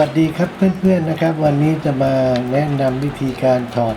วัสดีครับเพื่อนๆนะครับ วันนี้จะมาแนะนำวิธีการถอด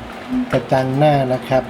กระจังหน้านะครับ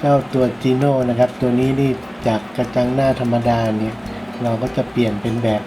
เจ้าตัวจีโน่นะครับ ตัวนี้นี่จากกระจังหน้าธรรมดาเนี่ยเราก็จะเปลี่ยนเป็นแบบ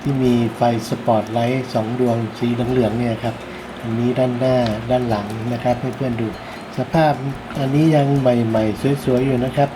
ที่มีไฟสปอตไลท์สองดวงสีเหลืองๆเนี่ยครับอันนี้ด้านหน้าด้านหลังนะครับเพื่อนๆดู สภาพอันนี้ยังใหม่ๆสวยๆอยู่นะครับ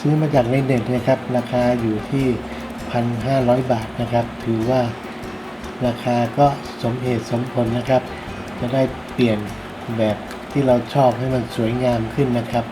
ซื้อมาจากในเน็ตนะครับ ราคาอยู่ที่ 1,500 บาทนะครับ ถือว่า ราคาก็สมเหตุสมผลนะครับ จะได้เปลี่ยนแบบที่เราชอบให้มันสวยงามขึ้นนะครับ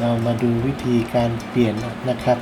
เรามาดูวิธีการเปลี่ยนนะครับ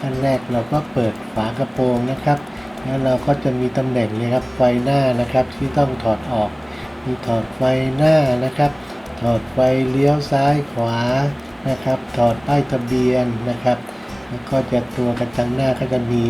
ขั้นแรกเราก็เปิดฝากระโปรงนะครับ แล้วเราก็จะมีตำแหน่งนะครับไฟหน้านะครับที่ต้องถอดออก มีถอดไฟหน้านะครับ ถอดไฟเลี้ยวซ้ายขวานะครับ ถอดป้ายทะเบียนนะครับ แล้วก็จะตัวกระจังหน้าก็จะมี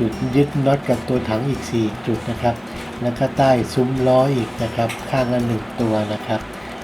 จุดยึดน็อตกับตัวถังอีก 4 จุดนะครับ แล้วก็ใต้ซุ้มล้ออีกนะครับ ข้างละหนึ่งตัวนะครับ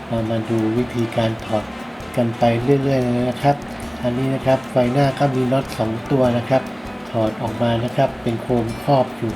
เรามาดูวิธีการถอดกันไปเรื่อยๆเลยนะครับอันนี้นะครับไฟหน้าก็มีน็อต2ตัวนะครับ ถอดออกมานะครับ เป็นโคมครอบอยู่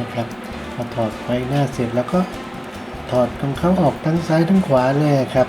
นะครับพอถอดไฟหน้าเสร็จแล้วก็ถอดตรงเขาออกทั้งซ้ายทั้งขวาเลยครับ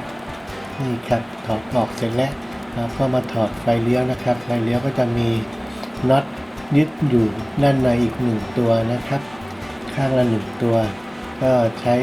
นี่ครับถอดออกเสร็จแล้วเราก็มาถอดไฟเลี้ยวนะครับ ไฟเลี้ยวก็จะมีน็อต ยึดอยู่ด้านในอีกหนึ่งตัวนะครับ ข้างละหนึ่งตัว ก็ใช้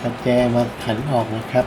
ประแจมาขันออกนะครับ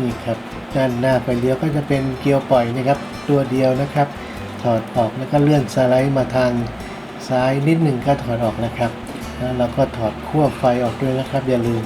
นี่ครับด้านหน้าไฟเลี้ยวก็จะเป็นเกียวปล่อยนะครับ ตัวเดียวนะครับ ถอดออกแล้วก็เลื่อนสไลด์มาทางซ้ายนิดหนึ่งก็ถอดออกนะครับแล้วเราก็ถอดขั้วไฟออกด้วยนะครับ อย่าลืม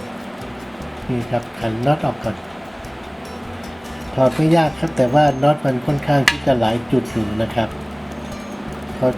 นี่ครับขันน็อตออกก่อนถอดไม่ยากครับแต่ว่าน็อตมันค่อนข้างที่จะหลายจุดอยู่นะครับ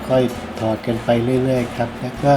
ค่อยๆถอดกันไปเรื่อยๆครับ แล้วก็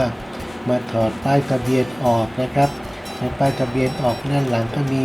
มาถอดป้ายทะเบียนออกนะครับในป้ายทะเบียนออกด้านหลังก็มี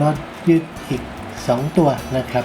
น็อตยึดอีก 2 ตัวนะครับ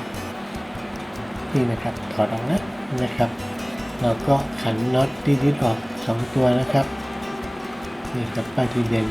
นี่นะครับถอดออกแล้วนะครับ เราก็ขันน็อตที่ยึดออก 2 ตัวนะครับนี่ครับป้ายทะเบียน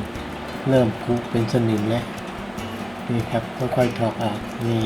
เริ่มพุเป็นสนิมแล้วนี่ครับค่อยๆถอดออกนี่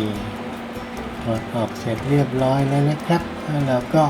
ถอดออกเสร็จเรียบร้อยแล้วนะครับแล้วเราก็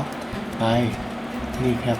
ไป นี่ครับ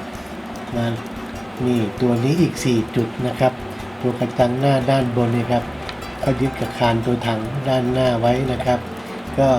มานี่ตัวนี้อีก 4 จุดนะครับ ตัวกระจังหน้าด้านบนนี่ครับก็ยึดกับคานตัวถังด้านหน้าไว้นะครับ ก็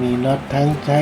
มีน็อตทั้งใช้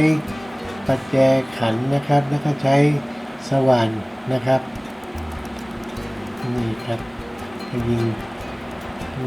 ประแจขันนะครับ แล้วก็ใช้สว่านนะครับนี่ครับยิง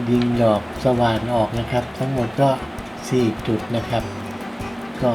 ยิงดอกสว่านออกนะครับ ทั้งหมดก็ 4 จุดนะครับ ก็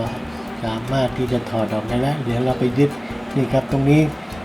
สามารถที่จะถอดออกได้แล้ว เดี๋ยวเราไปยึด นี่ครับตรงนี้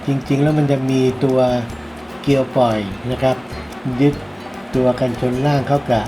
จริงๆ แล้วมันจะมีตัวเกลียวปล่อยนะครับ ยึดตัวกันชนล่างเข้ากับ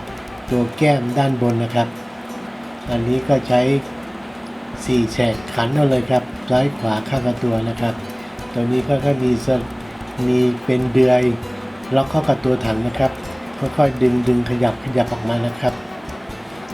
ตัวแก้มด้านบนนะครับ อันนี้ก็ใช้4แฉกขันเอาเลยครับซ้ายขวาข้างละตัวนะครับ ตัวนี้ก็ก็มีสมีเป็นเดือยล็อกเข้ากับตัวถังนะครับค่อยๆดึงดึงขยับขยับออกมานะครับ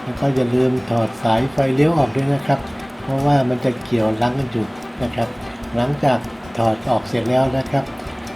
แล้วก็อย่าลืมถอดสายไฟเลี้ยวออกด้วยนะครับ เพราะว่ามันจะเกี่ยวลังกันอยู่นะครับ หลังจากถอดออกเสร็จแล้วนะครับ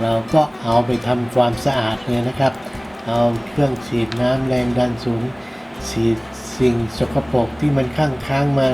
เราก็เอาไปทำความสะอาดเลยนะครับ เอาเครื่องฉีดน้ำแรงดันสูงฉีดสิ่งสกปรกที่มันข้างค้างมา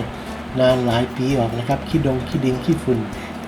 นานหลายปีออกนะครับขี้ดงขี้ดินขี้ฝุ่น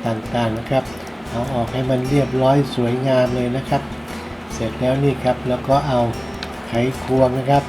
ต่างๆนะครับ เอาออกให้มันเรียบร้อยสวยงามเลยนะครับ เสร็จแล้วนี่ครับแล้วก็เอาไขควงนะครับ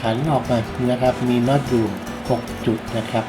ขันออกมานะครับมีน็อตอยู่6จุดนะครับ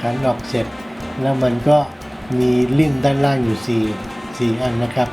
ขันออกเสร็จ แล้วมันก็มีลิ่มด้านล่างอยู่4 4อันนะครับ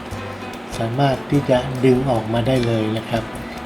สามารถที่จะดึงออกมาได้เลยนะครับ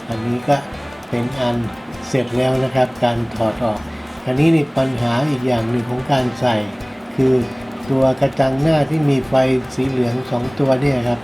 อันนี้ก็เป็นอันเสร็จแล้วนะครับ การถอดออกอันนี้นี่ปัญหาอีกอย่างหนึ่งของการใส่ คือตัวกระจังหน้าที่มีไฟสีเหลืองสองตัวเนี่ยครับ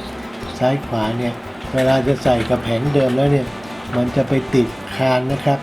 ซ้ายขวาเนี่ยเวลาจะใส่กับแผงเดิมแล้วเนี่ยมันจะไปติดคานนะครับ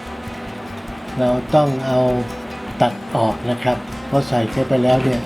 เราต้องเอาตัดออกนะครับเพราะใส่เข้าไปแล้วเนี่ย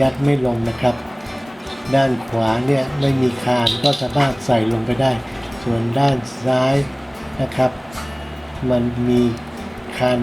ยัดไม่ลงนะครับ ด้านขวาเนี่ยไม่มีคานก็สามารถใส่ลงไปได้ ส่วนด้านซ้ายนะครับ มันมีคาน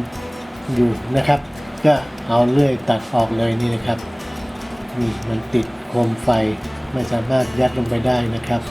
อยู่นะครับ ก็เอาเลื่อยตัดออกเลยนี่นะครับนี่มันติดโคมไฟไม่สามารถยัดลงไปได้นะครับ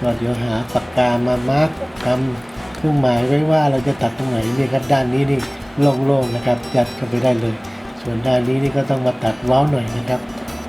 ก็เดี๋ยวหาปากกามามาร์กทำเครื่องหมายไว้ว่าเราจะตัดตรงไหนนี่ครับด้านนี้นี่โล่งๆนะครับยัดเข้าไปได้เลย ส่วนด้านนี้นี่ก็ต้องมาตัดเว้าหน่อยนะครับ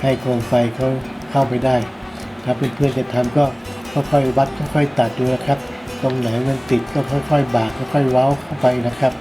ให้โคมไฟเขาเข้าไปได้ถ้าเพื่อนๆจะทำก็ค่อยๆวัดค่อยๆตัดดูนะครับ ตรงไหนมันติดก็ค่อยๆ บากค่อยๆเว้าเข้าไปนะครับ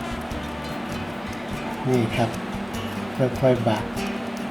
นี่ครับ ค่อยๆบาก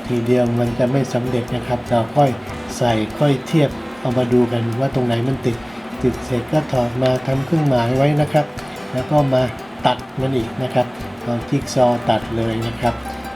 ทีเดียวมันจะไม่สำเร็จนะครับ เราค่อยใส่ค่อยเทียบเอามาดูกันว่าตรงไหนมันติดติดเสร็จก็ถอดมาทำเครื่องหมายไว้นะครับ แล้วก็มาตัดมันอีกนะครับเอาจิ๊กซอว์ตัดเลยนะครับ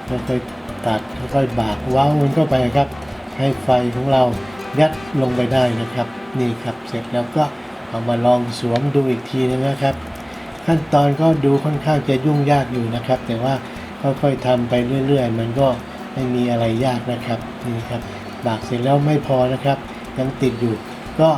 ค่อยๆ ตัดค่อยๆบากเว้ามันเข้าไปครับ ให้ไฟของเรายัดลงไปได้นะครับ นี่ครับเสร็จแล้วก็เอามาลองสวมดูอีกทีนึงนะครับ ขั้นตอนก็ดูค่อนข้างจะยุ่งยากอยู่นะครับ แต่ว่าค่อยๆทำไปเรื่อย ๆ มันก็ไม่มีอะไรยากนะครับนี่ครับบากเสร็จแล้วไม่พอนะครับ ยังติดอยู่ ก็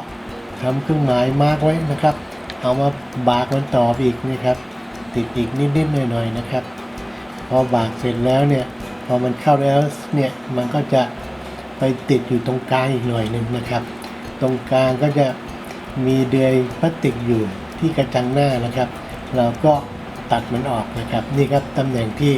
ทำเครื่องหมายมาร์กไว้นะครับ เอามาบากมันต่อไปอีกนะครับ ติดอีกนิดๆหน่อยๆนะครับ พอบากเสร็จแล้วเนี่ย พอมันเข้าแล้วเนี่ยมันก็จะไปติดอยู่ตรงกลางอีกหน่อยหนึ่งนะครับ ตรงกลางก็จะมีเดือยพลาสติกอยู่ที่กระจังหน้านะครับ เราก็ตัดมันออกนะครับ นี่ครับตำแหน่งที่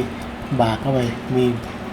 บากเข้าไปมี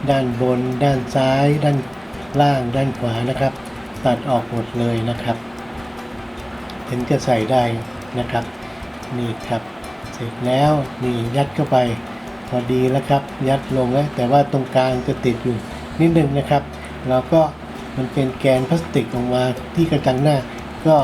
ด้านบน ด้านซ้าย ด้านล่าง ด้านขวานะครับ ตัดออกหมดเลยนะครับถึงจะใส่ได้นะครับ นี่ครับ เสร็จแล้วนี่ยัดเข้าไป อดีแล้วครับ ยัดลงแล้วแต่ว่าตรงกลางจะติดอยู่นิดนึงนะครับ เราก็มันเป็นแกนพลาสติกออกมาที่กระจังหน้า ก็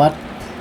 วัด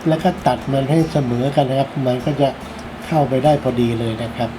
แล้วก็ตัดมันให้เสมอกันนะครับ มันก็จะเข้าไปได้พอดีเลยนะครับ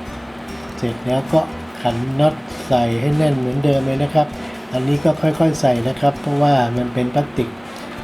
เสร็จแล้วก็ขันน็อตใส่ให้แน่นเหมือนเดิมเลยนะครับ อันนี้ก็ค่อยๆใส่นะครับ เพราะว่ามันเป็นพลาสติก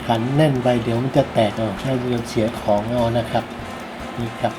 ขันแน่นไปเดี๋ยวมันจะแตกออกให้เราเสียของเอานะครับนี่ครับ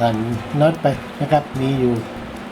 ขันน็อตไปนะครับ มีอยู่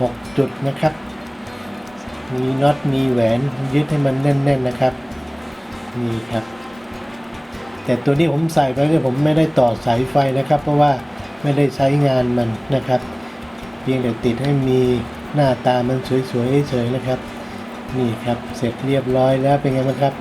6 จุดนะครับ มีน็อตมีแหวนยึดให้มันแน่นๆนะครับนี่ครับ แต่ตัวนี้ผมใส่ไปเนี่ยผมไม่ได้ต่อสายไฟนะครับ เพราะว่าไม่ได้ใช้งานมันนะครับ เพียงแต่ติดให้มีหน้าตามันสวยๆเฉยๆนะครับ นี่ครับเสร็จเรียบร้อยแล้วเป็นไงบ้างครับ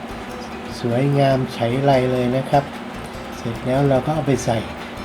สวยงามใช้ไรเลยนะครับ เสร็จแล้วเราก็เอาไปใส่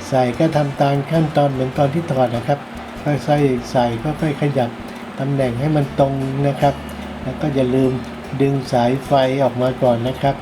ใส่ก็ทำตามขั้นตอนเหมือนตอนที่ถอดนะครับ ค่อยๆใส่ใส่ค่อยขยับตำแหน่งให้มันตรงนะครับ แล้วก็อย่าลืมดึงสายไฟออกมาก่อนนะครับ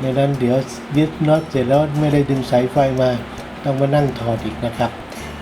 ในนั้นเดี๋ยวยึดน็อตเสร็จแล้วไม่ได้ดึงสายไฟมาต้องมานั่งถอดอีกนะครับ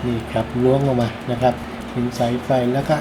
นี่ครับล้วงออกมานะครับดึงสายไฟแล้วก็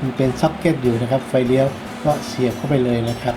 มันเป็นซ็อกเก็ตอยู่นะครับ ไฟเลี้ยวก็เสียบเข้าไปเลยนะครับ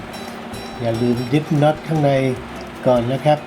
อย่าลืมยึดน็อตข้างในก่อนนะครับ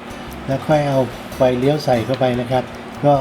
แล้วค่อยเอาไฟเลี้ยวใส่เข้าไปนะครับ ก็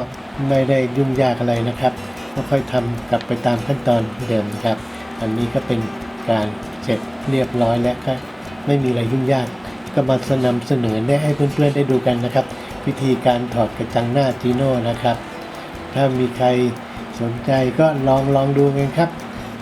ไม่ได้ยุ่งยากอะไรนะครับ ค่อยทำกลับไปตามขั้นตอนเดิมครับ อันนี้ก็เป็นการเสร็จเรียบร้อยแล้วก็ไม่มีอะไรยุ่งยาก ก็มาสนำเสนอแนะให้เพื่อนๆได้ดูกันนะครับ วิธีการถอดกระจังหน้าจีโน่นะครับ ถ้ามีใครสนใจก็ลองลองดูกันครับ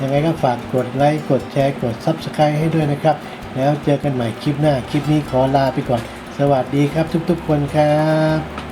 ยังไงก็ฝากกดไลค์ กดแชร์ กด Subscribe ให้ด้วยนะครับ แล้วเจอกันใหม่คลิปหน้า คลิปนี้ขอลาไปก่อน สวัสดีครับทุกๆคนครับ